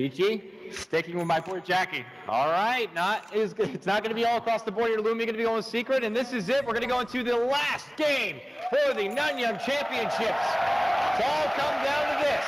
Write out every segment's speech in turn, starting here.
BG, sticking with my boy Jackie. All right, not it's, it's not going to be all across the board here. Lumi going to be going in secret, and this is it. We're going to go into the last game for the Nanyang Championships. It's all come down to this.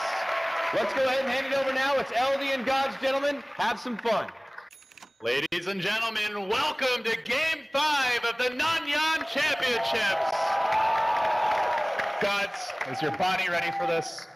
Let's go ahead and hand it over now. It's LD and Gods, gentlemen. Have some fun. Ladies and gentlemen, welcome to Game 5 of the Nanyang Championships. Gods, is your body ready for this?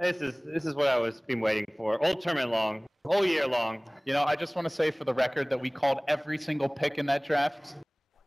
This is this is what I was been waiting for all tournament long, all year long. You know, I just want to say for the record that we called every single pick in that draft.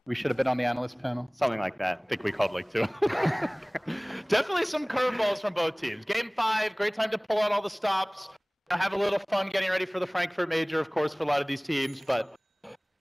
We should have been on the analyst panel. Something like that. I think we called like two. Definitely some curveballs from both teams. Game five, great time to pull out all the stops. Have a little fun getting ready for the Frankfurt Major, of course, for a lot of these teams. But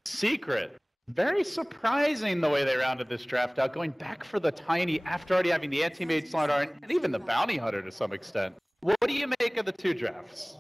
Secret, very surprising the way they rounded this draft out, going back for the tiny after already having the anti-mage Slardar and even the bounty hunter to some extent. What do you make of the two drafts?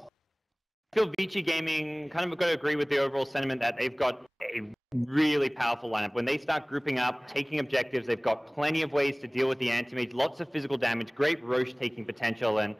I feel Vici Gaming kind of got to agree with the overall sentiment that they've got a really powerful lineup. When they start grouping up, taking objectives, they've got plenty of ways to deal with the anti-mage, lots of physical damage, great Rosh taking potential, and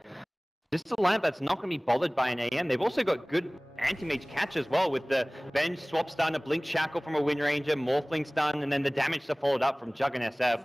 just a lineup that's not going to be bothered by an AM. They've also got good anti-mage catch as well with the Venge swap stun, a Blink Shackle from a Wind Ranger, Morphling stun, and then the damage to followed up from Jug and SF.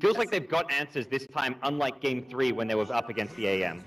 Feels like they've got answers this time, unlike Game 3 when they were up against the AM.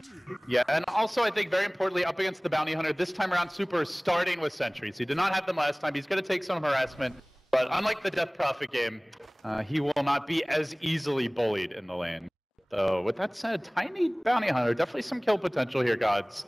Yeah, and also I think very importantly, up against the Bounty Hunter, this time around Super is starting with sentries. He did not have them last time. He's going to take some harassment, but unlike the Death Prophet game, uh, he will not be as easily bullied in the lane. So with that said, Tiny Bounty Hunter, definitely some kill potential here, gods.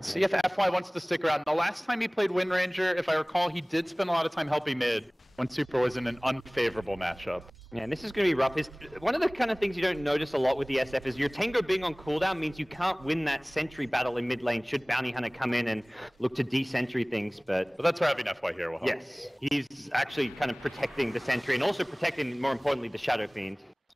See if FY wants to stick around. The last time he played Wind Ranger, if I recall, he did spend a lot of time helping mid when Super was in an unfavorable matchup. Yeah, and this is going to be rough. Is one of the kind of things you don't notice a lot with the SF is your Tango being on cooldown means you can't win that sentry battle in mid lane should Bounty Hunter come in and look to de-sentry things, but... But that's where having FY here will help. Yes, he's actually kind of protecting the sentry and also protecting, more importantly, the Shadow Fiend.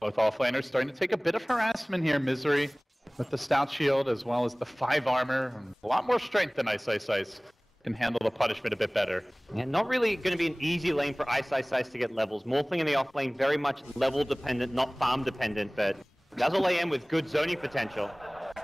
Both offlaners starting to take a bit of harassment here. Misery with the stout shield as well as the five armor. A lot more strength than Ice Ice Ice can handle the punishment a bit better. Yeah, not really going to be an easy lane for Ice Ice Ice to get levels. Morphling in the off lane, very much level dependent, not farm dependent, but Dazzle AM with good zoning potential.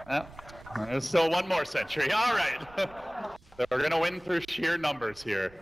Yeah, there's still one more sentry. All right. We're going to win through sheer numbers here.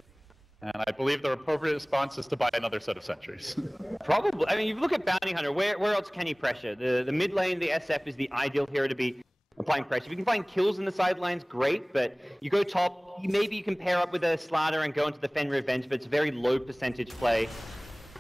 And I believe the appropriate response is to buy another set of sentries. Probably. I mean, you look at Bounty Hunter, where, where else can he pressure? The, the mid lane, the SF is the ideal hero to be applying pressure. If you can find kills in the sidelines, great, but you go top, maybe you can pair up with a Slardar and go into the Fen Revenge, but it's very low percentage play.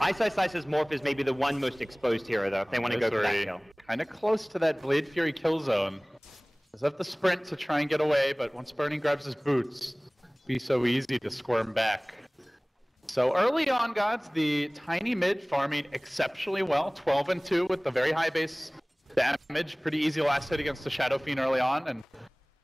Ice Ice Ice's Morph is maybe the one most exposed hero, though, if they want to go for that kill. Kind of close to that Blade Fury kill zone. Does have the sprint to try and get away, but once Burning grabs his boots, be so easy to squirm back. So early on, gods, the tiny mid farming exceptionally well, 12 and 2 with the very high base damage, pretty easy last hit against the Shadow Fiend early on, and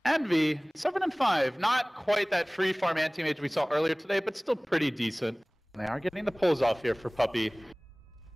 Envy, 7 and 5, not quite that free farm anti-mage we saw earlier today, but still pretty decent. And they are getting the pulls off here for Puppey.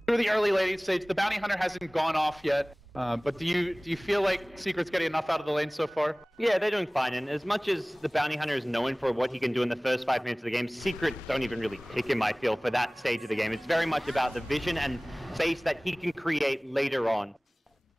Through the early late stage, the Bounty Hunter hasn't gone off yet, uh, but do you do you feel like Secret's getting enough out of the lane so far? Yeah, they're doing fine. And as much as the Bounty Hunter is known for what he can do in the first five minutes of the game, Secret don't even really pick him, I feel, for that stage of the game. It's very much about the vision and space that he can create later on.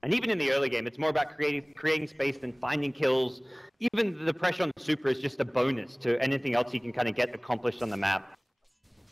And even in the early game, it's more about creating creating space than finding kills. Even the pressure on the super is just a bonus to anything else he can kind of get accomplished on the map.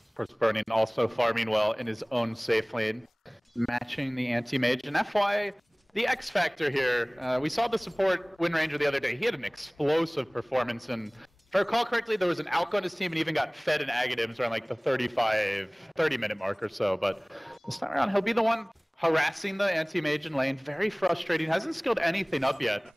Of course, Burning also farming well in his own safe lane, matching the anti-mage. And FY the X factor here, uh, we saw the support Wind Ranger the other day. He had an explosive performance, and if I recall correctly, there was an Alco on his team and even got fed in Aghanim's around like the 35, 30 minute mark or so. But this time around, he'll be the one harassing the anti-mage in lane. Very frustrating. Hasn't skilled anything up yet.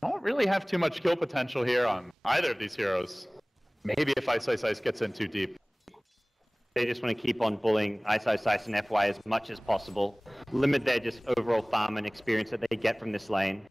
Don't really have too much kill potential here on either of these heroes. Maybe if Ice Ice Ice gets in too deep. They just want to keep on bullying Ice and FY as much as possible. Limit their just overall farm and experience that they get from this lane.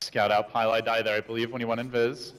Scout out pieliedie there, I believe, when he went invis.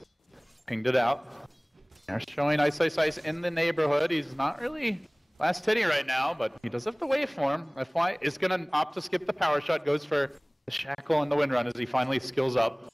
Pinged it out. They're showing Ice in the neighborhood. He's not really last hitting right now, but he does have the waveform. FY is going to opt to skip the power shot, goes for the shackle and the wind run as he finally skills up.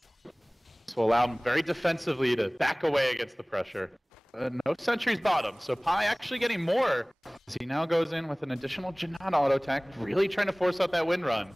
This will allow him very defensively to back away against the pressure. Uh, no sentries bottom, so Pi actually getting more as he now goes in with an additional Janata auto attack, really trying to force out that wind run.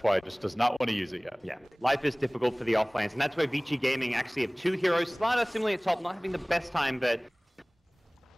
FY just does not want to use it yet. Yeah, life is difficult for the offlanes, and that's where Vici Gaming actually have two heroes. Slardar similarly at top, not having the best time, but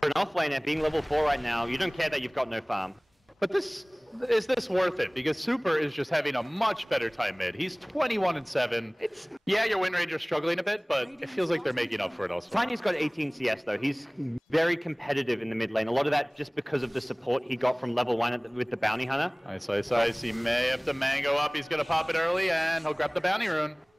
for an offlaner, being level 4 right now, you don't care that you've got no farm. But this is this worth it? Because Super is just having a much better time mid. He's 21 and 7. It's Yeah, your win range are struggling a bit, but it feels like they're making up for it also. Tiny's got 18 CS though. He's very competitive in the mid lane. A lot of that just because of the support he got from level 1 the, with the Bounty Hunter. Nice, nice, nice. He may have to mango up. He's going to pop it early, and he'll grab the bounty rune.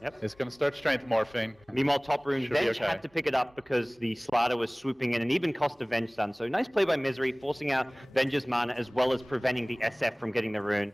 Yep. It's going to start strength morphing. Meanwhile, top rune, Should be Venge okay. had to pick it up because the Slardar was swooping in and even cost a Venge stun. So nice play by Misery, forcing out Venge's mana as well as preventing the SF from getting the rune.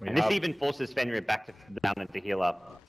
We and this even forces Fenrir back to down and to heal up.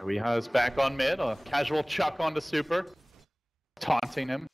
Weeha's back on mid, a casual chuck onto Super, taunting him.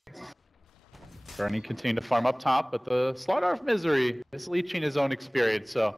Bernie continuing to farm up top, but the Slardar of Misery is leeching his own experience, so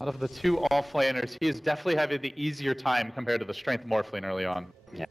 out of the two off-laners, he is definitely having the easier time compared to the Strength Morphling early on. Yeah.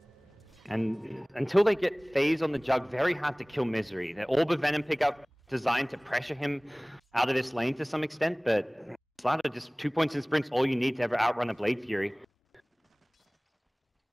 And until they get Phase on the jug, very hard to kill Misery. The Orb of Venom pickup designed to pressure him out of this lane to some extent, but Slardar just two points in sprints, all you need to ever outrun a Blade Fury.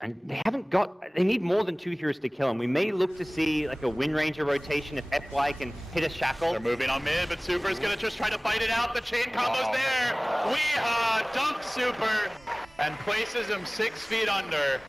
And they haven't got, they need more than two heroes to kill him. We may look to see like a Wind Ranger rotation if FY can hit a Shackle. They're moving on mid, but Super's gonna just try to fight it out. The chain combo's Wow. there. Weeha dunks Super and places him six feet under.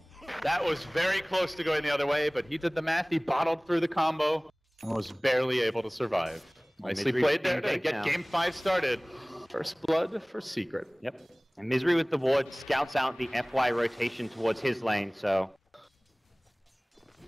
That was very close to going the other way, but he did the math. He bottled through the combo and was barely able to survive. Nicely Misery's played there to get now. game five started. First blood for Secret. Yep. And Misery with the ward scouts out the FY rotation towards his lane, so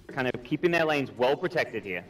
kind of keeping their lanes well protected here.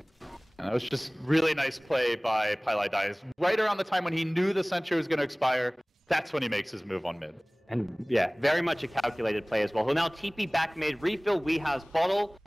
And that was just really nice play by Pylai Dias. Right around the time when he knew the sentry was going to expire, that's when he makes his move on mid. And yeah, very much a calculated play as well. He'll now TP back mid, refill Weeha's bottle.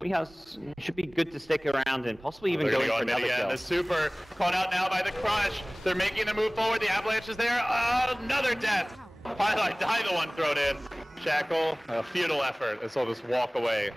Weeha's should be good to stick around and possibly even go in for go on mid another kill. The super caught out now by the crush. They're making the move forward. The avalanche is there. Uh, another death. Die the one thrown in. Shackle, a futile effort as he'll just walk away.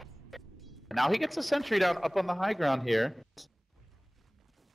Now he gets a sentry down up on the high ground here.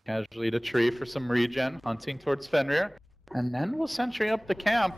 Casually to tree for some regen, hunting towards Fenrir. And then we'll sentry up the camp.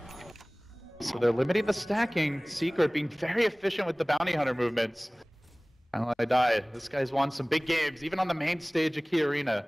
So they're limiting the stacking. Secret being very efficient with the bounty hunter movements. And I die. This guy's won some big games, even on the main stage of Key Arena.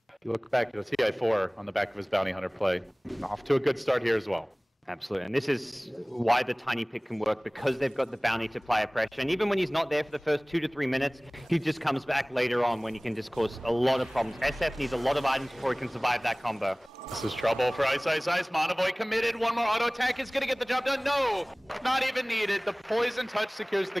You look back, you'll see I4 on the back of his bounty hunter play. Off to a good start here as well. Absolutely. And this is why the tiny pick can work because they've got the bounty to player pressure. And even when he's not there for the first two to three minutes, he just comes back later on when he can just cause a lot of problems. SF needs a lot of items before he can survive that combo. This is trouble for Ice Ice Ice. Mana Void committed. One more auto attack is going to get the job done. No, not even needed. The poison touch secures the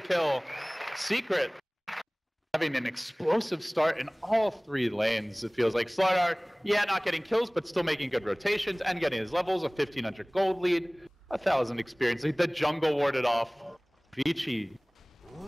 kill. Secret having an explosive start in all three lanes. It feels like Slardar, yeah, not getting kills, but still making good rotations and getting his levels. A 1500 gold lead, a thousand experience lead. The jungle warded off. Vici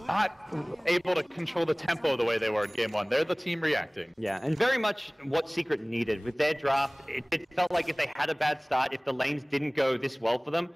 not able to control the tempo the way they were in game one. They're the team reacting. Yeah, and very much what Secret needed. With their draft, it, it felt like if they had a bad start, if the lanes didn't go this well for them,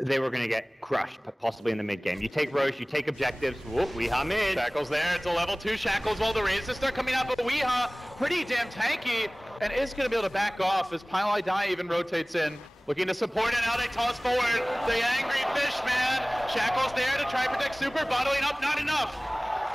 they were going to get crushed, possibly in the mid game. You take Rosh, you take objectives, whoop, we hum in. Shackles there. It's a level two Shackles while the raises start coming out, but Weeha pretty damn tanky and is going to be able to back off as pieliedie even rotates in. Looking to support it, now they toss forward. The angry fish man. Shackles there to try and protect Super, bottling up, not enough.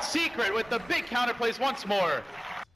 Secret with the big counterplays once more.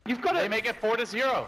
You've got They to make it four to zero.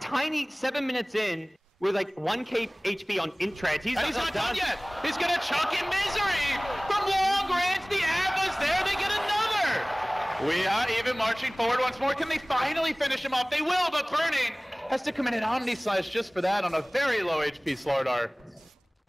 tiny seven minutes in with like 1k HP on Intrad. He's, And he's not done yet. He's gonna chuck in misery from long range. The Ava's there. They get another. We are even marching forward once more. Can they finally finish him off? They will, but Burning has to come in an Omni Slash just for that on a very low HP Slardar.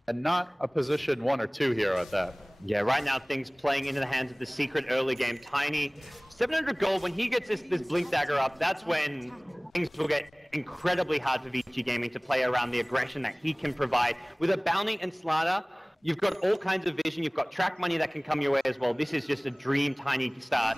And not a position one or two hero at that. Yeah, right now things playing into the hands of the secret early game. Tiny, 700 gold. When he gets this, this Blink Dagger up, that's when things will get incredibly hard for VG Gaming to play around the aggression that he can provide. With a Bounty and Slardar, you've got all kinds of vision. You've got track money that can come your way as well. This is just a dream Tiny start.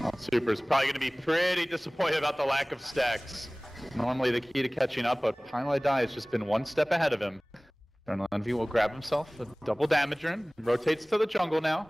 Oh, Radiant's middle is probably going to be pretty disappointed about the lack of stacks. Normally the key to catching up, but pieliedie has just been one step ahead of him. Eternal Envy will grab himself a double damager and rotates to the jungle now.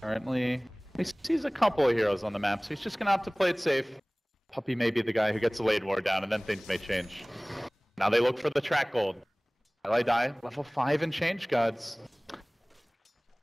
Currently, he sees a couple of heroes on the map, so he's just going to have to play it safe. Puppey may be the guy who gets the lane war down, and then things may change. Now they look for the track gold. Highlight Die, level 5 and change gods.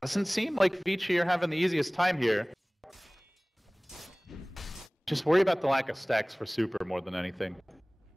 Doesn't seem like Vici are having the easiest time here. Just worry about the lack of stacks for Super more than anything.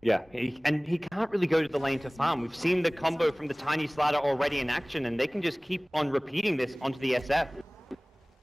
Yeah, he, and he can't really go to the lane to farm. We've seen the combo from the Tiny Slardar already in action, and they can just keep on repeating this onto the SF.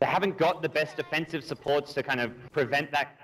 They haven't got the best defensive supports to kind of prevent that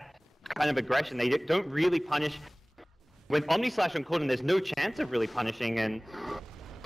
kind of aggression. They don't really punish. With Omni Slash on cooldown, there's no chance of really punishing, and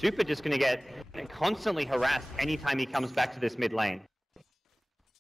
Super just going to get constantly harassed anytime he comes back to this mid lane.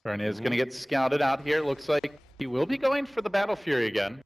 Bernie is going to get scouted out here. Looks like he will be going for the Battle Fury again.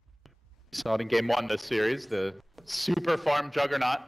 Saw it in game one this series. The super farm juggernaut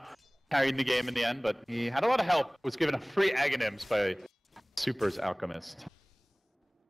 carried the game in the end, but he had a lot of help. Was given a free Aghanims by Super's Alchemist.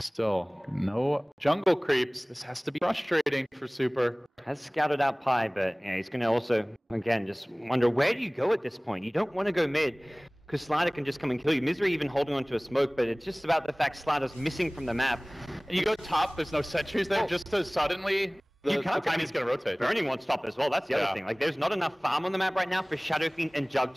Still, no jungle creeps. This has to be frustrating for Super. Has scouted out Pi, but yeah, he's going to also, again, just wonder where do you go at this point? You don't want to go mid, because Slardar can just come and kill you. Misery even holding onto a smoke, but it's just about the fact Slardar's missing from the map. And you go top, there's no sentries there, Oh. just so suddenly the, You can't- the Tiny's going to rotate. Burning wants top as well, that's the Yeah. other thing. Like, there's not enough farm on the map right now for Shadow Fiend and Jug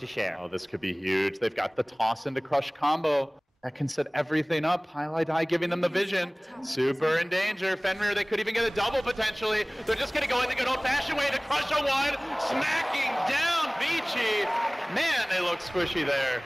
to share. Oh, this could be huge. They've got the toss into crush combo. That can set everything up. Highlight Eye giving them the vision. Super in danger. Fenrir, they could even get a double potentially. They're just going to go in the good old-fashioned way to crush a one. Smacking down Vici. Man, they look squishy there.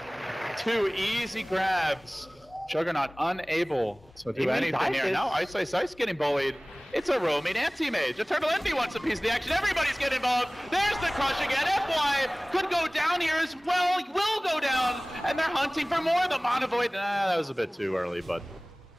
Two easy grabs. Juggernaut unable to do anything here. Now Ice Ice Ice getting bullied. It's a roaming anti-mage. Eternal Envy wants a piece of the action. Everybody's getting involved. There's the crush again. FY could go down here as well. Will go down. And they're hunting for more. The Mana Void. Nah, that was a bit too early, but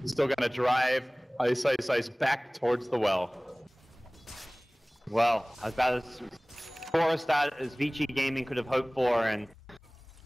still going to drive Ice Ice Ice back towards the well. Well, about as poor as start as Vici Gaming could have hoped for, and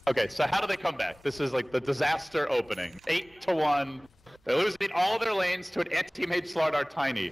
Okay, so how do they come back? This is like the disaster opening. Eight to one. They're losing all their lanes to an anti-mage Slardar Tiny.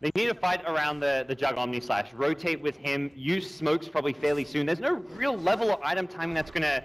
They need to fight around the, the Jug Omni Slash, rotate with him, use smokes probably fairly soon. There's no real level of item timing that's going to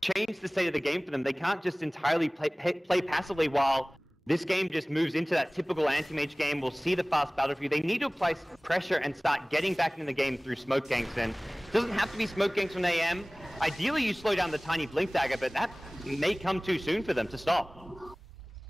change the state of the game for them. They can't just entirely play, play, passively while this game just moves into that typical anti-mage game. We'll see the fast battle for you. They need to apply pressure and start getting back into the game through smoke ganks. And it doesn't have to be smoke ganks from AM. Ideally, you slow down the tiny blink dagger, but that may come too soon for them to stop.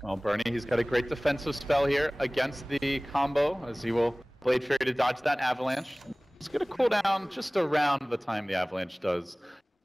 Well, Bernie, he's got a great defensive spell here against the combo, as he will Blade Fury to dodge that Avalanche. It's going to cool down just around the time the Avalanche does.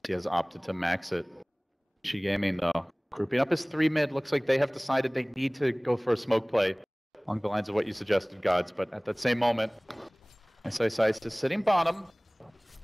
He has opted to max it. Chi Gaming, though, grouping up his three mid. Looks like they have decided they need to go for a smoke play along the lines of what you suggested, Gods. But at that same moment, SIS Ice is sitting bottom.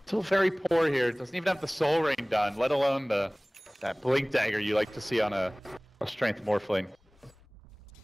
Still very poor here. Doesn't even have the Soul Ring done, let alone the that Blink Dagger you like to see on a, a Strength Morphling.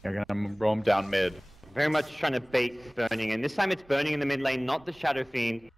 They're gonna roam down mid. Very much trying to bait Burning, and this time it's Burning in the mid lane, not the Shadow Fiend.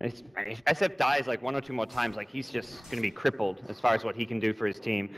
It's, SF dies like one or two more times, like he's just going to be crippled as far as what he can do for his team.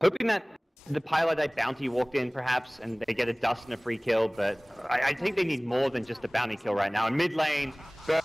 Hoping that the Pilot bounty walked in perhaps, and they get a dust and a free kill, but I, I think they need more than just a bounty kill right now. In mid lane,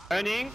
Burning.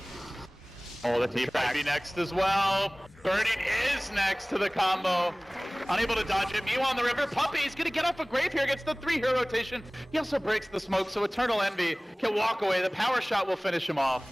Oh, that's He a might track. be next as well. Burning is next to the combo. Unable to dodge it. Mew on the river. Puppey is going to get off a grave here. Gets the three hero rotation. He also breaks the smoke, so Eternal Envy can walk away. The power shot will finish him off.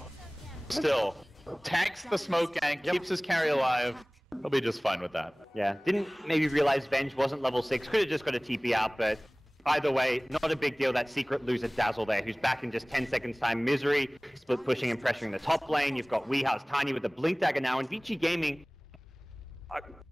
Still, tanks the smoke gank, keeps his carry alive. He'll be just fine with that. Yeah, didn't maybe realize Venge wasn't level 6. Could have just got a TP out, but either way, not a big deal. That secret loser Dazzle there, who's back in just 10 seconds time. Misery, split pushing and pressuring the top lane. You've got Weehouse Tiny with the Blink Dagger now, and Vici Gaming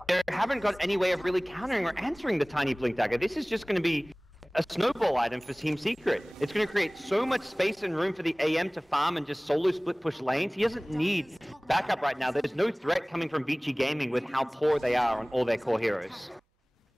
they haven't got any way of really countering or answering the Tiny Blink Dagger. This is just going to be a snowball item for Team Secret. It's going to create so much space and room for the AM to farm and just solo split push lanes. He doesn't need backup right now. There's no threat coming from Vici Gaming with how poor they are on all their core heroes.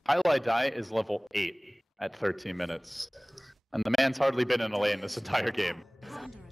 Highlight Die is level 8 at 13 minutes. And the man's hardly been in a lane this entire game.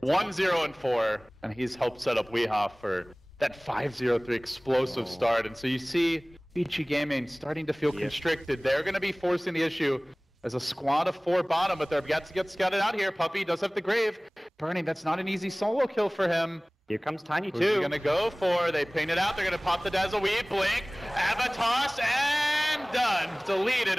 1 0 and 4, and he's helped set up Weehoff for that 5 0 3 explosive oh. start. And so you see Vici Gaming starting to feel Yep. constricted. They're going to be forcing the issue as a squad of four bottom, but they're got to get scouted out here. Puppey does have the grave. Burning, that's not an easy solo kill for him. Here comes Tiny Who's he too. gonna go for? They ping it out. They're gonna pop the Dazzle Weed, blink, Avatos, and done. Deleted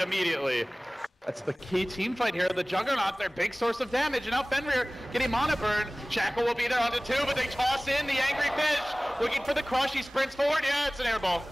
immediately. That's the key team fight here. The Juggernaut, their big source of damage. And now Fenrir getting mana burn. Jackal will be there on the two, but they toss in the Angry Fish. Looking for the crush. He sprints forward. Yeah, it's an airball.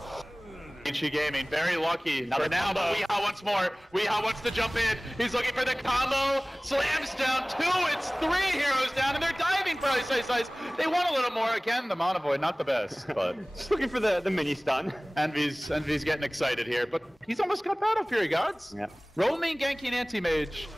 Gaming, very lucky Another now, but. Weehaw wants more. Weehaw wants to jump in. He's looking for the combo. Slams down two. It's three heroes down, and they're diving for Ice Ice Ice. They want a little more. Again, the Mana Void, not the best, but Just looking for the, the mini stun. Envy's Envy's getting excited here, but he's almost got Battle Fury Gods. Yep. Roaming Genki and Anti-Mage.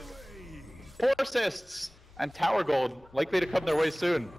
Four assists and Tower Gold likely to come their way soon.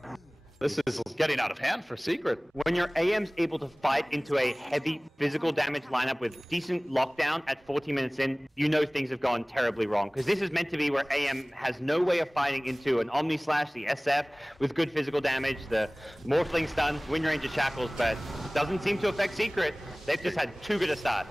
This is getting out of hand for Secret. When your AM's able to fight into a heavy physical damage lineup with decent lockdown at 40 minutes in, you know things have gone terribly wrong. Because this is meant to be where AM has no way of fighting into an Omni Slash, the SF, with good physical damage, the Morphling stun, Wind Ranger Shackles, but doesn't seem to affect Secret. They've just had too good a start.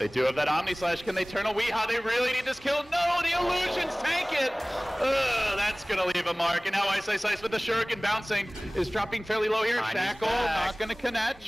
They do have that Omni Slash. Can they turn a Weehaw? They really need this kill. No, the illusions tank it. Ugh, that's gonna leave a mark. And now Ice Ice Ice with the Shuriken bouncing is dropping fairly low here. Tiny's Shackle back. not gonna connect.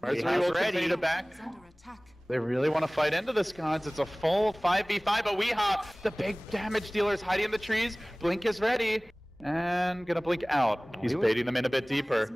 Mercenary will ready. continue to back. Is under attack. They really want to fight into this, guys. It's a full 5v5, but Weehaw, the big damage dealer, is hiding in the trees. Blink is ready. And gonna blink out. He's baiting them in a bit deeper.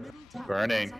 Burning.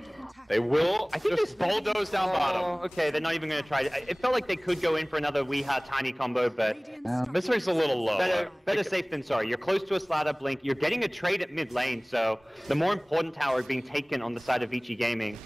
They will I think just bulldoze down Oh, bottom. okay, they're not even going to try. It It felt like they could go in for another Weehaw tiny combo, but Radiant Uh, structures Misery's a little low. better, better safe than sorry. You're close to a Slardar Blink. You're getting a trade at mid lane, so the more important tower being taken on the side of Vici Gaming.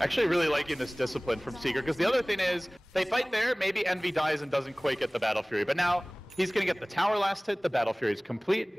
Actually really liking this discipline from Secret, because the other thing is, they fight there, maybe Envy dies and doesn't quite get the Battle Fury, but now he's gonna get the tower last hit, the Battle Fury is complete,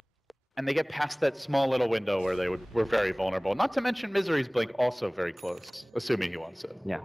and they get past that small little window where they would, were very vulnerable. Not to mention Misery's Blink also very close, assuming he wants it. Yeah.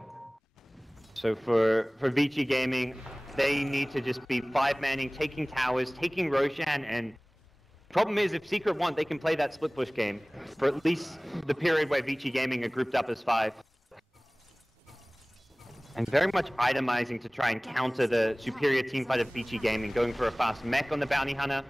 So for for Vici Gaming, they need to just be five manning, taking towers, taking Roshan, and problem is if Secret want, they can play that split push game for at least the period where Vici Gaming are grouped up as five. And very much itemizing to try and counter the superior team fight of Vici Gaming, going for a fast mech on the bounty hunter.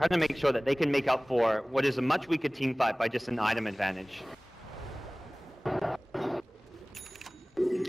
Trying to make sure that they can make up for what is a much weaker team fight by just an item advantage.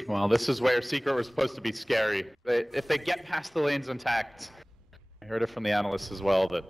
Well, this is where Secret was supposed to be scary. They, if they get past the lanes intact, I heard it from the analysts as well that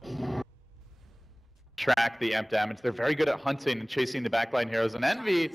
track the amp damage. They're very good at hunting and chasing the backline heroes. And Envy,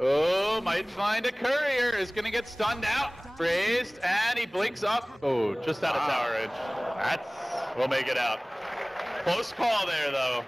oh, might find a courier. Is going to get stunned out. Raised, and he blinks up. Oh, just out of tower edge. That's, we'll make it out. Close call there, though.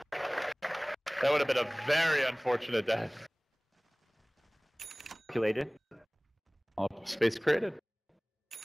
That would have been a very unfortunate death. Calculated. Oh, space created.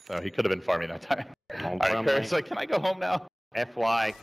Oh, he could have been farming that time. Oh, All right, Curry's like, can I go home now? FY.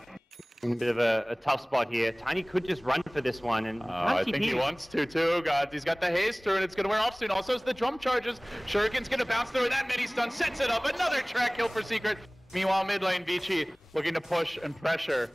In a bit of a, a tough spot here. Tiny could just run for this one and Oh, I think he wants to too. God, he's got the haste through, and it's gonna wear off soon. Also, as the drum charges, Shuriken's gonna bounce through, and that mini stun sets it up. Another track kill for Secret. Meanwhile, mid lane, Vici looking to push and pressure.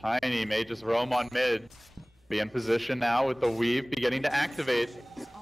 Tiny may just roam on mid. Be in position now with the weave beginning to activate.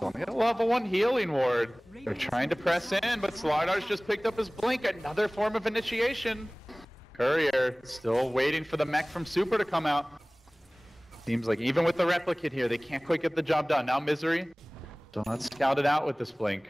Only a level one healing ward. They're trying to press in, but Slardar's just picked up his blink. Another form of initiation. Courier still waiting for the mech from Super to come out. Seems like even with the replicate here, they can't quite get the job done. Now Misery, not let scouted out with this blink.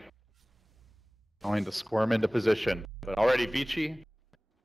Going to squirm into position. But already Vici,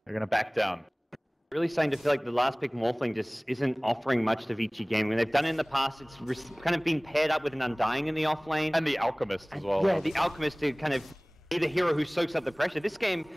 they're gonna back down. Really starting to feel like the last pick Morphling just isn't offering much to Vici Gaming. When they've done it in the past, it's kind of been paired up with an Undying in the off lane. And the Alchemist as well. yeah, the Alchemist to kind of be the hero who soaks up the pressure. This game,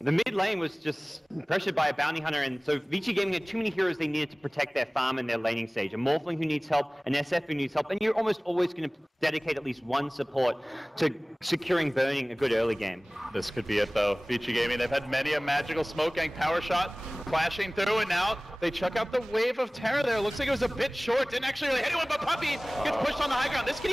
the mid lane was just pressured by a bounty hunter, and so Vici Gaming had too many heroes they needed to protect their farm and their laning stage. A Morphling who needs help, an SF who needs help, and you're almost always going to dedicate at least one support to securing burning a good early game. This could be it though. Vici Gaming, they've had many a magical smoke gang power shot flashing through, and now they chuck out the wave of terror there. Looks like it was a bit short. Didn't actually really hit anyone, but Puppey gets pushed on the high ground. This could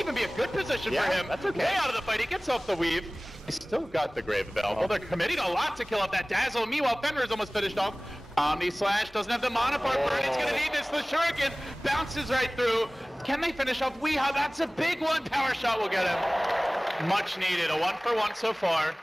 even be a good position Yeah, for him. that's okay. Way out of the fight. He gets off the weave. He's still got the Grave Bell. Uh-huh. Well, they're committing a lot to kill off that Dazzle. Meanwhile, Fenrir's almost finished off. Omni Slash doesn't have the mana for it. Burn, it's gonna oh. need this. The Shuriken bounces right through. Can they finish off Weehaw? That's a big one. Power shot will get him. Much needed. A one for one so far.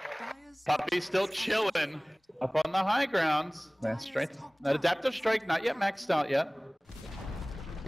Puppey still chilling up on the high grounds. That strength, that adaptive strike not yet maxed out yet.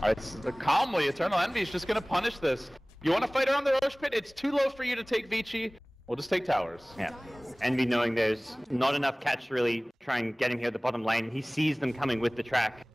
Alright, s- calmly, Eternal Envy is just gonna punish this. You want to fight around the Rosh Pit? It's too low for you to take Vici. We'll just take towers. Yeah. Envy knowing there's not enough catch to really try and get him here at the bottom lane. He sees them coming with the track.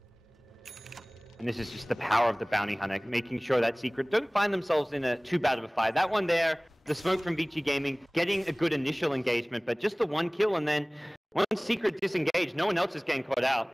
And this is just the power of the bounty hunter, making sure that secret don't find themselves in a too bad of a fight. That one there, the smoke from Vici Gaming, getting a good initial engagement, but just the one kill and then one secret disengage. No one else is getting caught out.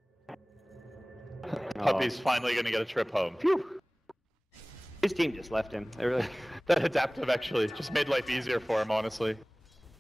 Puppey's finally gonna get a trip home. Phew. His team just left him. They really. That adaptive actually just made life easier for him, honestly.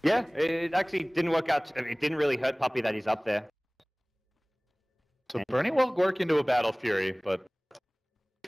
Yeah, it actually didn't work out. It didn't really hurt Puppey that he's up there. So Bernie won't work into a Battle Fury, but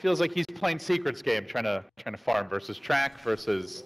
feels like he's playing Secrets game, trying to trying to farm versus track versus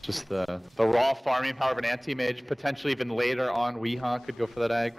just the the raw farming power of an anti-mage. Potentially even later on, Weehaw could go for that.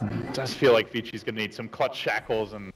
It does feel like Vici's gonna need some clutch shackles and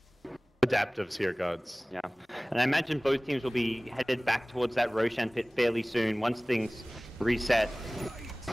adaptives here, gods. Yeah, and I imagine both teams will be headed back towards that Roshan pit fairly soon once things reset.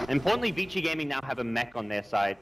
Importantly, Vici Gaming now have a mech on their side.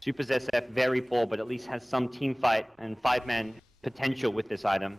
Super's SF very poor, but at least has some team fight and five-man potential with this item.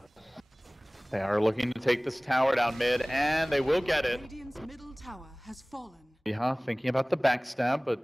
They are looking to take this tower down mid, and they will get it. Radiant's middle tower has fallen. Weehaw thinking about the backstab, but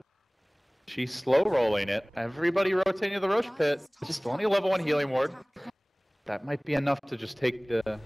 she's slow rolling it. Everybody rotating to the Rosh pit. Just only a level one healing ward. That might be enough to just take the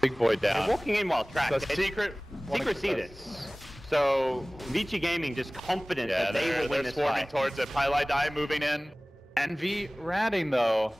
big boy They're down. walking in while tracked. The secret. Secret see this. So Vici Gaming just confident Yeah, that they will win they're this swarming fight. towards it. pieliedie moving in. Envy ratting though.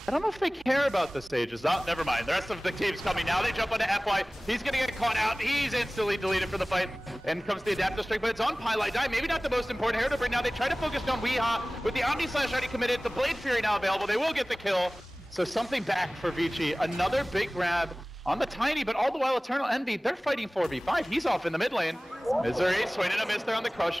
I don't know if they care about the stages. Oh, ah, never mind. The rest of the team's coming now. They jump onto FY. He's gonna get caught out. He's instantly deleted for the fight. And comes the adaptive strike, but it's on pieliedie. Maybe not the most important hero to bring now. They try to focus on Weehaw with the Omni Slash already committed. The Blade Fury now available. They will get the kill. So something back for Vici. Another big grab on the Tiny, but all the while Eternal Envy, they're fighting 4v5. He's off in the mid lane. Misery swinging a miss there on the crush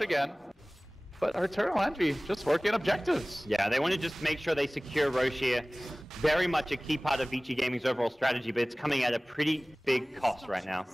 again. But Eternal Envy just working objectives. Yeah, they want to just make sure they secure here. Very much a key part of Vici Gaming's overall strategy, but it's coming at a pretty big cost right now.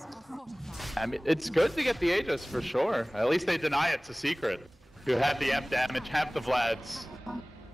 I mean, it's good to get the Aegis for sure. At least they deny it's a secret. You have the F damage, have the Vlads.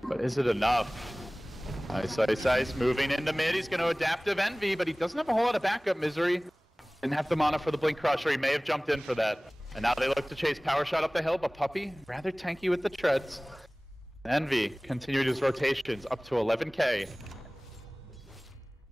But is it enough? Ice, ice, ice, moving into mid. He's going to adaptive Envy, but he doesn't have a whole lot of backup. Misery didn't have the mana for the Blink Crusher. He may have jumped in for that. And now they look to chase Power Shot up the hill, but Puppey, rather tanky with the treads. Envy continued his rotations up to 11k.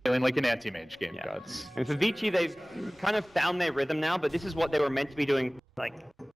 Feeling like an anti-mage game, Yeah. gods. And for Vici, they've kind of found their rhythm now, but this is what they were meant to be doing, like,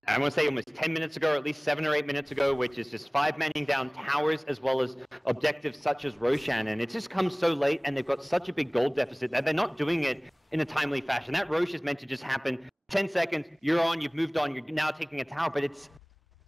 I want to say almost 10 minutes ago, or at least 7 or 8 minutes ago, which is just five manning down towers as well as objectives such as Roshan. And it just comes so late, and they've got such a big gold deficit that they're not doing it in a timely fashion. That Rosh is meant to just happen 10 seconds, you're on, you've moved on, you're now taking a tower, but it's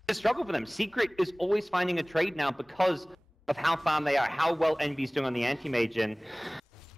a struggle for them. Secret is always finding a trade now because of how farm they are, how well Envy's doing on the anti-mage, and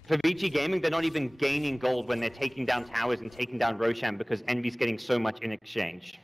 for Vici Gaming, they're not even gaining gold when they're taking down towers and taking down Roshan because Envy's getting so much in exchange.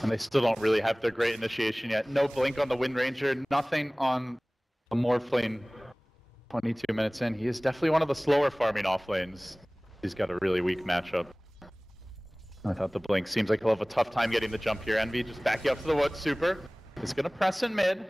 And they still don't really have their great initiation yet. No blink on the Wind Ranger, nothing on the Morphling. 22 minutes in. He is definitely one of the slower farming off lanes. He's got a really weak matchup. I thought the blink seems like he'll have a tough time getting the jump here. Envy just backing up to the wood. Super going to press in mid.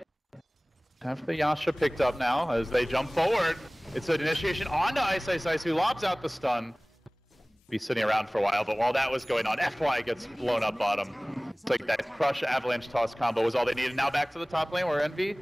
Have the Yasha picked up now as they jump forward. It's an initiation onto Ice Ice Ice who lobs out the stun. Be sitting around for a while, but while that was going on, FY gets blown up bottom. It's like that crush avalanche toss combo was all they needed. Now back to the top lane where Envy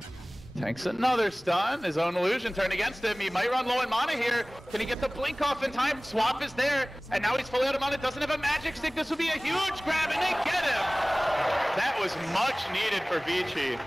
tanks another stun. His own illusion turned against him. He might run low in mana here. Can he get the blink off in time? Swap is there, and now he's fully out of mana. Doesn't have a magic stick. This would be a huge grab, and they get him. That was much needed for Vici.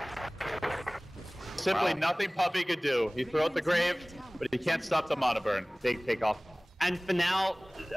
Simply Wow. nothing Puppey could do. He threw out the grave, but he can't stop the mana burn. Big pickoff. And for now,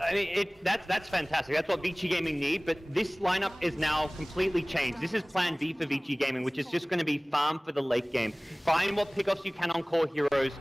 I mean, it, that's, that's fantastic. That's what Vici Gaming need, but this lineup is now completely changed. This is plan B for Vici Gaming, which is just going to be farm for the late game. Find what pickoffs you can on core heroes.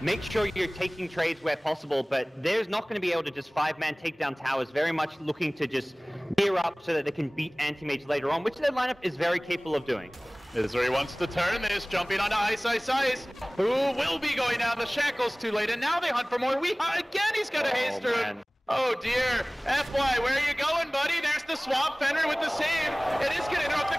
Make sure you're taking trades where possible, but there's not going to be able to just five-man take down towers. Very much looking to just gear up so that they can beat anti-mage later on, which their lineup is very capable of doing. Misery wants to turn this, jumping onto Ice Ice Ice, who will be going down the shackles too late, and now they hunt for more. We again, he's got a Oh, haste man. Oh dear, FY, where are you going, buddy? There's the swap Fenrir with the save. It is going to interrupt the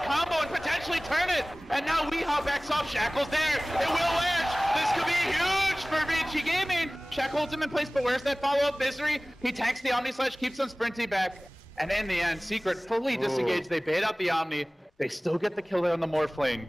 combo and potentially turn it. And now Weehaw backs off Shackles there. It will ledge. This could be huge for Vici Gaming. Shackle holds him in place, but where's that follow-up Misery? He tanks the Omni Slash, keeps him sprinting back. And in the end, Secret fully disengaged. They bait out the Omni. They still get the kill there on the Morphling.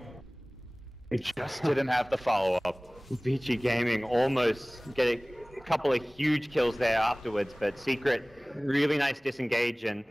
They just didn't have the follow-up. Vici Gaming almost getting a couple of huge kills there afterwards, but Secret, really nice disengage. And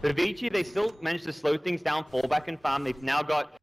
for Vici, they still managed to slow things down, fall back and farm. They've now got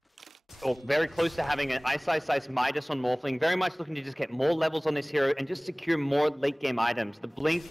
or very close to having an Ice Ice Ice Midas on Morphling, very much looking to just get more levels on this hero and just secure more late game items. The Blink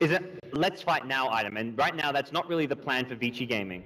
is a let's fight now item, and right now that's not really the plan for Vici Gaming.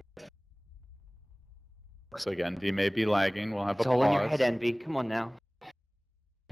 So again, V may be lagging. We'll have a It's all pause. in your head, Envy. Come on now.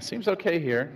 Seems okay here.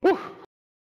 Whew.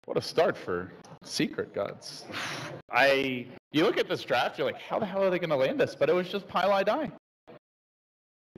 What a start for Secret Gods. I You look at this draft, you're like, how the hell are they going to land this? But it was just pieliedie.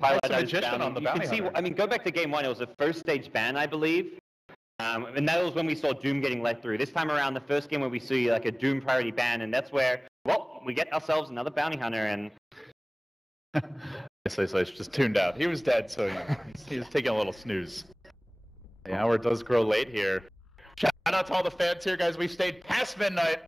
Pilot That's a magician bounty. on the you bounty can see, hunter. I mean, go back to game one. It was the first stage ban, I believe. Um, and that was when we saw Doom getting let through. This time around, the first game where we see like a Doom priority ban, and that's where, well, we get ourselves another bounty hunter, and Ice Ice Ice just tuned out. He was dead, so he, he was taking a little snooze. The hour does grow late here. Shout out to all the fans here, guys. We stayed past midnight.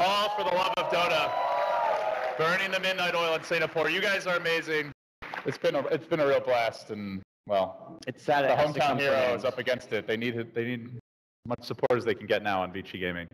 All for the love of Dota. Burning the midnight oil in Singapore. You guys are amazing. It's been a, it's been a real blast, and well, it's sad. the it has to come hometown to hero is up against it. They need they need much support as they can get now on Vici Gaming.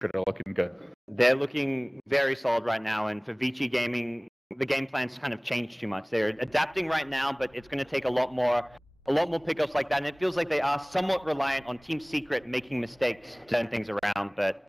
They're looking good. They're looking very solid right now, and for Vici Gaming, the game plan's kind of changed too much. They're adapting right now, but it's going to take a lot more, a lot more pickups like that. And it feels like they are somewhat reliant on Team Secret making mistakes to turn things around. But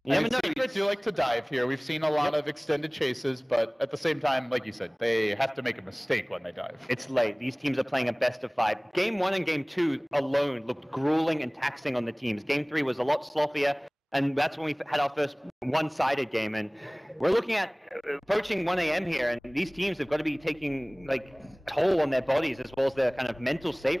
you never know. Secret do like to dive here. We've seen a lot of extended chases, but at the same time, like you said, they have to make a mistake when they dive. It's late. These teams are playing a best of five. Game one and game two alone looked grueling and taxing on the teams. Game three was a lot sloppier, and that's when we had our first one-sided game. And we're looking at uh, approaching 1 a.m. here, and these teams have got to be taking like toll on their bodies as well as their kind of mental state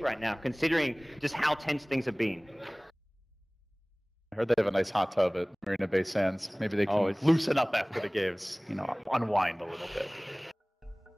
right now, considering just how tense things have been. I heard they have a nice hot tub at Marina Bay Sands. Maybe they can Oh, loosen up after the games, you know, unwind a little bit.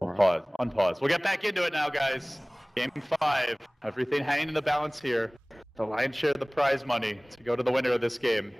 We'll pause, unpause. We'll get back into it now, guys. Game five. Everything hanging in the balance here. The lion's share of the prize money to go to the winner of this game.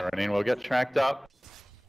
Burning will get tracked up.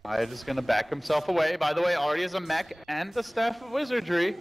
I just to back himself away. By the way, already has a mech and the Staff of Wizardry.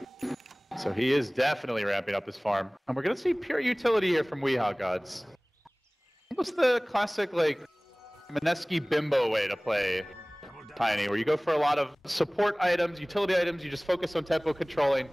So he is definitely ramping up his farm. And we're to see pure utility here from Weehaw Gods. What's the classic, like, Mineski Bimbo way to play Tiny, where you go for a lot of support items, utility items, you just focus on tempo controlling.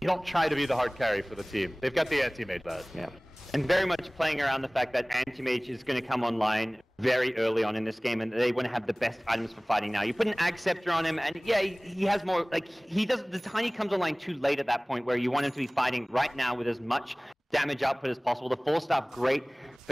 You don't try to be the hard carry for the team. They've got the anti-made that. Yeah. And very much playing around the fact that Anti-Mage is going to come online very early on in this game, and they want to have the best items for fighting now. You put an Ag Scepter on him, and yeah, he, he has more, like, he does, the Tiny comes online too late at that point where you want him to be fighting right now with as much damage output as possible. The Force Staff, great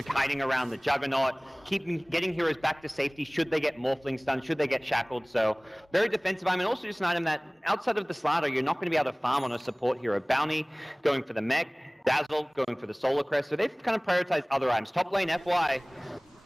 kiting around the Juggernaut, keeping, getting heroes back to safety should they get Morphling stunned, should they get shackled. So, very defensive item, and also just an item that, outside of the Slardar, you're not going to be able to farm on a support hero. Bounty, going for the mech, Dazzle, going for the Solar Crest. So they've kind of prioritized other items. Top lane, FY,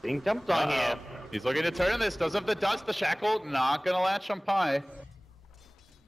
being dumped on Uh-oh. here. He's looking to turn this. Does have the dust, the shackle, not gonna latch on Pi.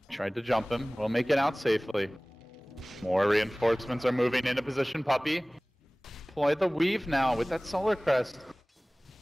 Tried to jump him. We'll make it out safely. More reinforcements are moving into position, Puppey. Deploy the weave now with that solar crest.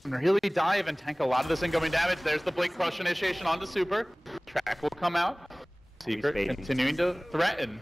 And really dive and tank a lot of this incoming damage. There's the Blink Crush initiation onto Super. Track will come out. Secret continuing to threaten.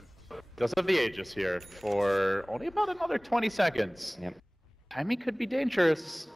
Does have the Aegis here for only about another 20 seconds. Yep. Timing could be dangerous.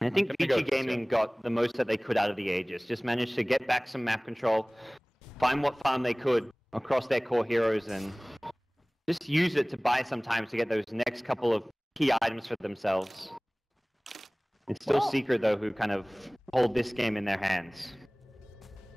I think gonna go Vici this, Gaming got the most that they could out of the Aegis. Just managed to get back some map control, find what farm they could across their core heroes, and just use it to buy some time to get those next couple of key items for themselves. It's still Well- Secret, though, who kind of hold this game in their hands.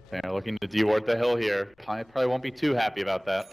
They're looking to deward the hill here. I probably won't be too happy about that.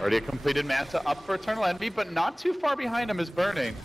Already a completed Manta up for Eternal Envy, but not too far behind him is Burning.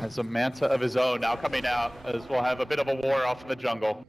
Has a Manta of his own now coming out, as we'll have a bit of a war off in the jungle.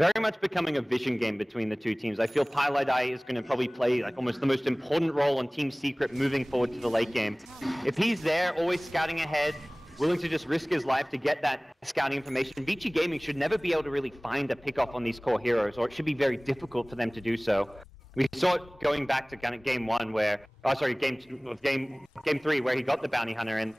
Very much becoming a vision game between the two teams. I feel Eye is going to probably play like almost the most important role on Team Secret moving forward to the late game. If he's there, always scouting ahead, willing to just risk his life to get that scouting information, Vici Gaming should never be able to really find a pickoff on these core heroes, or it should be very difficult for them to do so. We saw it going back to kind of game one where, oh sorry, game two, game game three where he got the bounty hunter, and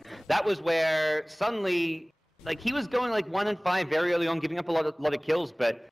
that was where suddenly, like he was going like one and five very early on, giving up a lot of lot of kills, but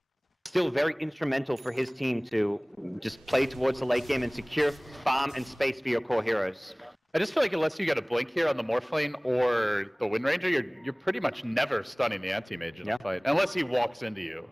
still very instrumental for his team to just play towards the late game and secure farm and space for your core heroes. I just feel like unless you get a blink here on the Morphling or the Wind Ranger, you're you're pretty much never stunning the anti-mage in Yeah. the fight, unless he walks into you.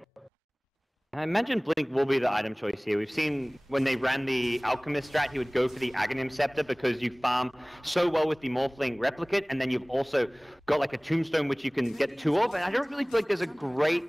I imagine Blink will be the item choice here. We've seen when they ran the Alchemist strat, he would go for the Aghanim Scepter because you farm so well with the Morphling Replicate, and then you've also got like a Tombstone which you can get two of, and I don't really feel like there's a great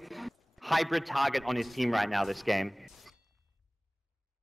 hybrid target on his team right now this game.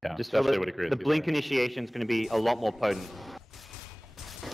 Yeah, Just definitely the, would agree. the Blink initiation is going to be a lot more potent.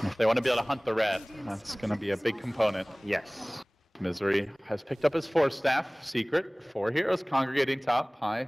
If they want to be able to hunt the rat, that's going to be a big component. Yes. Misery has picked up his Force Staff, secret. Four heroes congregating top, high.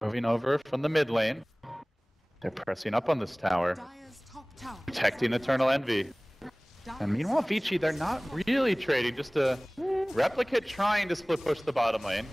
Moving over from the mid lane. They're pressing up on this tower, tower. protecting Eternal Envy. And meanwhile, Vici, they're not really trading, just a replicate trying to split push the bottom lane.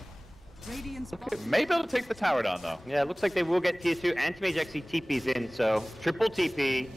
Radiant's Okay, bottom may be able to take the tower down though. Yeah, it looks like they will get tier 2. Anti-Mage actually TP's in, so triple TP.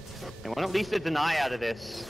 They want at least a deny out of this.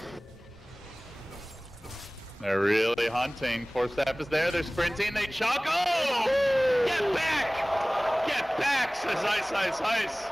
They're really hunting. Force staff is there. They're sprinting. They chuck. Oh! Get back! Get back! Says Ice Ice Ice.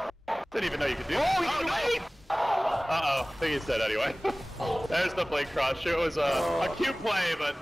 Didn't even know you could do oh, that. Oh, he's no. Uh-oh. I think he's dead anyway. There's the blink cross. It was a, a cute play, but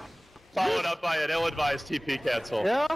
followed up by an ill-advised TP cancel. Yeah.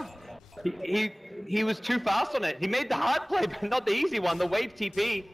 He, he, he was too fast on it. He made the hard play, but not the easy one, the wave TP.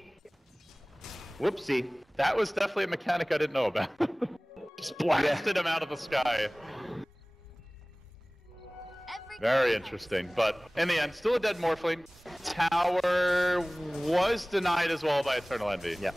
Whoopsie. That was definitely a mechanic I didn't know about. Just blasted him out of the sky. Very interesting, but in the end, still a dead Morphling. Tower was denied as well by Eternal Envy. Yeah.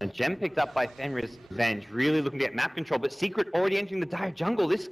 And gem picked up by Fenrir's Venge, really looking to get map control, but Secret already entering the dire jungle. This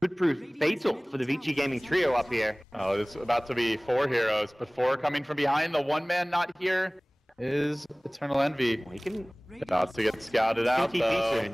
could prove fatal for the Vici Gaming trio up here. Oh, it's about to be four heroes, but four coming from behind. The one man not here is Eternal Envy. We can About to get scouted out though.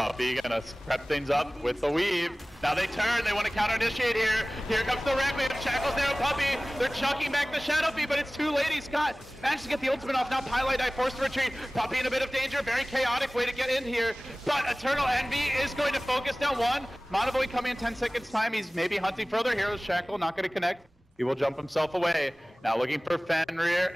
Oh, B gonna prep things up with the weave. Now they turn, they want to counter initiate here. Here comes the have Shackles there, Puppey. They're chucking back the Shadow Bee, but it's too late. He's got managed to get the ultimate off. Now pieliedie forced to retreat. Puppey in a bit of danger. Very chaotic way to get in here. But Eternal Envy is going to focus down one. Mana Void coming in 10 seconds time. He's maybe hunting further. Heroes Shackle not going to connect. He will jump himself away. Now looking for Fenrir.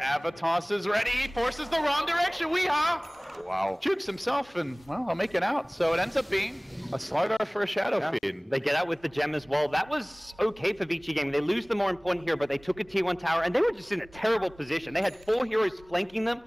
Avatos is ready. He forces the wrong direction. w33haa! Wow. jukes himself and well I'll make it out so it ends up being a Slardar for a shadow Yeah. feed They get out with the gem as well. That was okay for Vici Gaming. They lose the more important here, but they took a T1 tower, and they were just in a terrible position. They had four heroes flanking them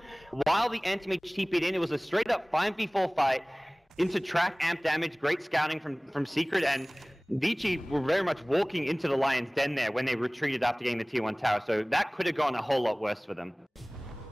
while the anti-mage TP'd in. It was a straight-up 5v4 fight into track amp damage, great scouting from, from Secret, and Vici were very much walking into the Lion's Den there when they retreated after getting the T1 tower, so that could have gone a whole lot worse for them.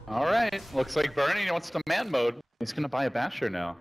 all right looks like Burning wants to man mode he's gonna buy a basher now.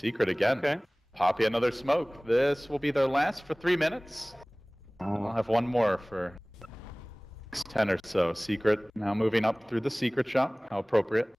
Secret again. Okay. Puppey another smoke. This will be their last for three minutes. Oh. I'll have one more for 10 or so. Secret now moving up through the secret shop. How appropriate.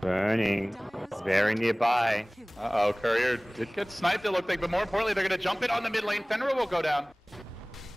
Burning. Very nearby. uh-oh courier did get sniped it looked like but more importantly they're gonna jump it on the mid lane. Fenrir will go down.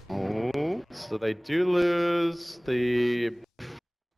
Oh. So they do lose the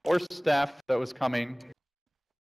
force staff that was coming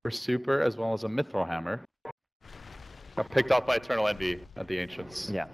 for Super, as well as a Mithril Hammer. Got picked off by Eternal Envy at the Ancients. Yeah.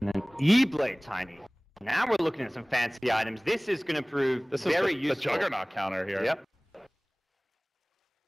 And then E-Blade Tiny. Now we're looking at some fancy items. This is going to prove This is very the, the useful. Juggernaut counter here. Yep.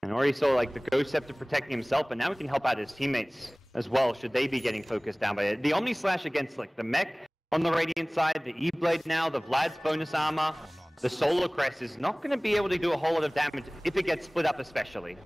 And already saw like the Ghost Scepter protecting himself, but now we can help out his teammates as well, should they be getting focused down by it. The Omni Slash against like the mech on the Radiant side, the E-Blade now, the Vlad's bonus armor, the Solar Crest is not going to be able to do a whole lot of damage if it gets split up especially.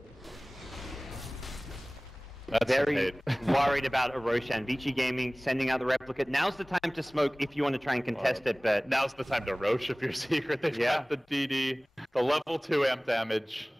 That's very worried about Roshan. Vici Gaming sending out the replicate. Now's the time to smoke if you want to try and contest it, but Now's the time to Rosh if you're secret. They've Yeah. got the DD, the level 2 amp damage.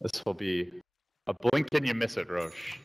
This will be a blink and you miss it, Rosh.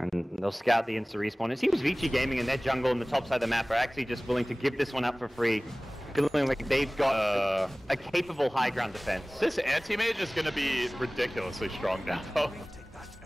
and they'll scout the instant respawn. It seems Vici Gaming and their jungle on the top side of the map are actually just willing to give this one up for free. Feeling like they've got Uh, a capable high ground defense. this anti-mage is going to be ridiculously strong now, though.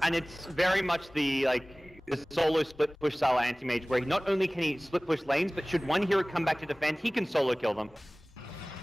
And it's very much the like the solo split push style anti-mage where not only can he split push lanes, but should one hero come back to defend, he can solo kill them.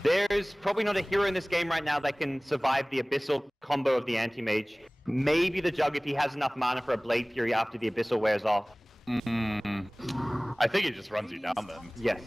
There's probably not a hero in this game right now that can survive the Abyssal combo of the anti-mage. Maybe the Jug if he has enough mana for a Blade Fury after the Abyssal wears off. Mm-hmm. I think he just runs you down then. Yes,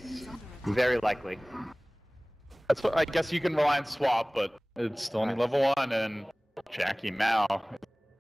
very likely. That's what I guess you can rely on swap, but it's still only level one and Jackie Mao.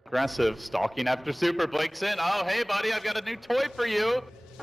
Aggressive, stalking after super, blinks in. Oh, hey buddy, I've got a new toy for you.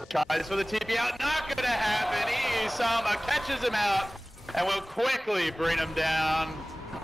Tries for the TP out, not gonna happen. Isama catches him out and will quickly bring him down.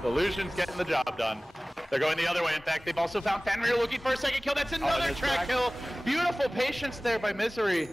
Illusion's getting the job done. They're going the other way. In fact, they've also found Fenrir looking for a second kill. That's another there's track kill. Beautiful patience there by Misery.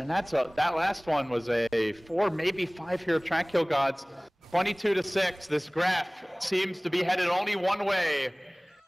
And that's a, that last one was a four, maybe five here of track kill gods. 22 to 6. This graph seems to be headed only one way.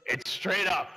It's straight up.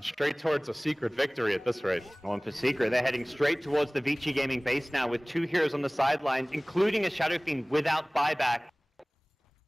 Straight towards a secret victory at this rate. Going for secret. They're heading straight towards the Vici Gaming base now with two heroes on the sidelines, including a Shadow Fiend without buyback.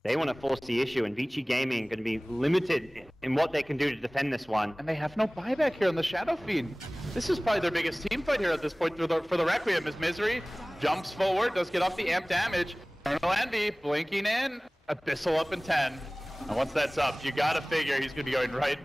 They want to force the issue, and Vici Gaming going to be limited in what they can do to defend this one. And they have no buyback here on the Shadow Fiend. This is probably their biggest team fight here at this point for the, for the Requiem as Misery jumps forward, does get off the amp damage. Eternal Envy blinking in, Abyssal up in 10. And once that's up, you gotta figure he's gonna be going right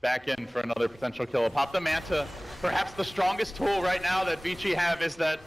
back in for another potential kill. Pop the Manta, perhaps the strongest tool right now that Vici have is that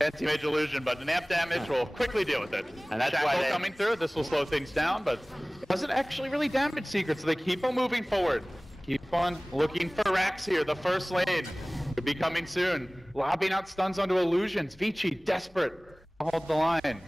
anti-mage illusion, but an amp damage will quickly deal with it. And that's Shackle why they- coming through, this will slow things down, but it doesn't actually really damage Secret, so they keep on moving forward. Keep on looking for racks here, the first lane could be coming soon. Lobbing out stuns onto illusions, Vici desperate to hold the line.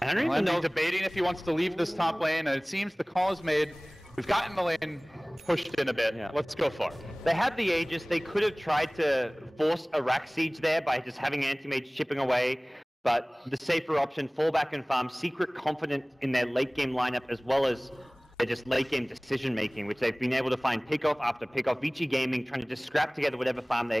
I don't even know. debating if he wants to leave this top lane, and it seems the call is made. We've gotten the lane pushed in a bit. Yeah. Let's go for it. They had the Aegis. They could have tried to force a rack siege there by just having anti-mage chipping away. But the safer option, fall back and farm, secret confident in their late game lineup as well as their just late game decision making, which they've been able to find pick off after pick off. Vici Gaming trying to just scrap together whatever farm they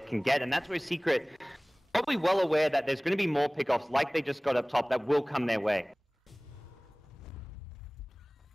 can get, and that's where Secret probably well aware that there's going to be more pickoffs like they just got up top that will come their way.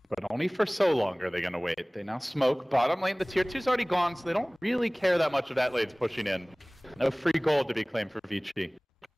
But only for so long are they going to wait. They now smoke. Bottom lane, the tier 2's already gone, so they don't really care that much of that lane's pushing in. No free gold to be claimed for Vici.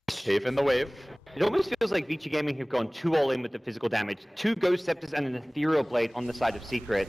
Cave in the wave. It almost feels like Vici Gaming have gone too all in with the physical damage. Two Ghost Scepters and an Ethereal Blade on the side of Secret.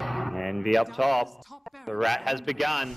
Envy up top. The rat has begun.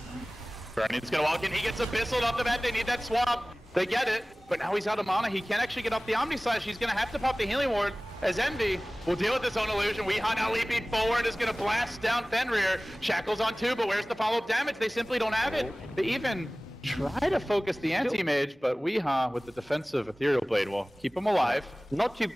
Burning's gonna walk in, he gets abyssaled off the bat, they need that swap. They get it, but now he's out of mana, he can't actually get up the Omni Slash, he's gonna have to pop the healing ward as Envy will deal with his own illusion. Now leaping forward is gonna blast down Fenrir. Shackles on two, but where's the follow-up damage? They simply don't have it. They even try to focus the anti-mage, but w33haa with the defensive Ethereal Blade will keep him alive. Not too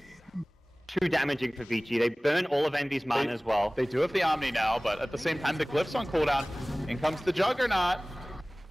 too damaging for Vici. They burn all of Envy's mana They- as well. They do have the Omni now, but at the same time, the Glyph's on cooldown. In comes the Juggernaut.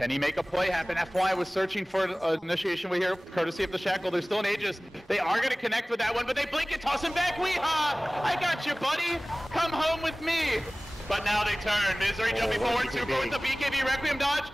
Can he make a play happen? FY was searching for an initiation with here, courtesy of the Shackle. There's still an Aegis. They are going to connect with that one, but they blink and toss him back. w33haa! I got you, buddy. Come home with me. But now they turn. Misery jumping Oh, forward. Super with the BKB Requiem dodge.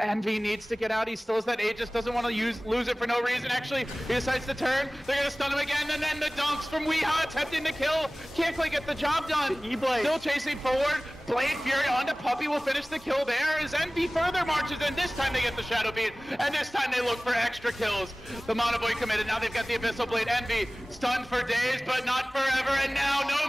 Envy needs to get out. He still has that Aegis. Doesn't want to use lose it for no reason. Actually, he decides to turn. They're going to stun him again. And then the dunks from w33haa attempting to kill. Can't quite get the job done. E-Blade. Still chasing forward. Blade Fury onto Puppey will finish the kill there as Envy further marches in. This time they get the Shadow Beat, and this time they look for extra kills. The Mana Void committed. Now they've got the Abyssal Blade. Envy stunned for days, but not forever. And now no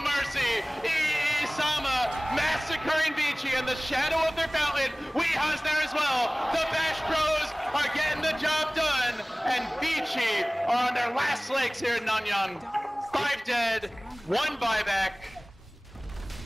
mercy. Isama massacring Vici and the shadow of their fountain. w33haa's there as well. The Bash Bros are getting the job done, and Vici are on their last legs here in Nanyang. Five dead, one buyback.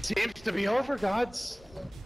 Seems to be over, gods.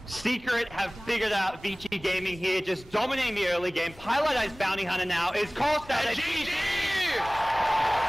Secret have figured out Vici Gaming here, just dominating the early game. pieliedie's Bounty Hunter now is cost out And a GG!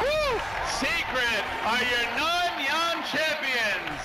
Woo! Secret are your Nanyang champions.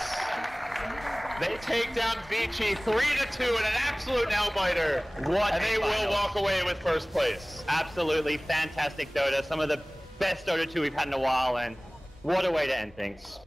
They take down Vici 3 to 2 in an absolute nail-biter. What And they will walk away with first place. Absolutely fantastic Dota. Some of the best Dota 2 we've had in a while, and what a way to end things.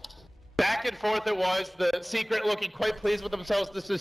Back and forth it was. The Secret looking quite pleased with themselves. This is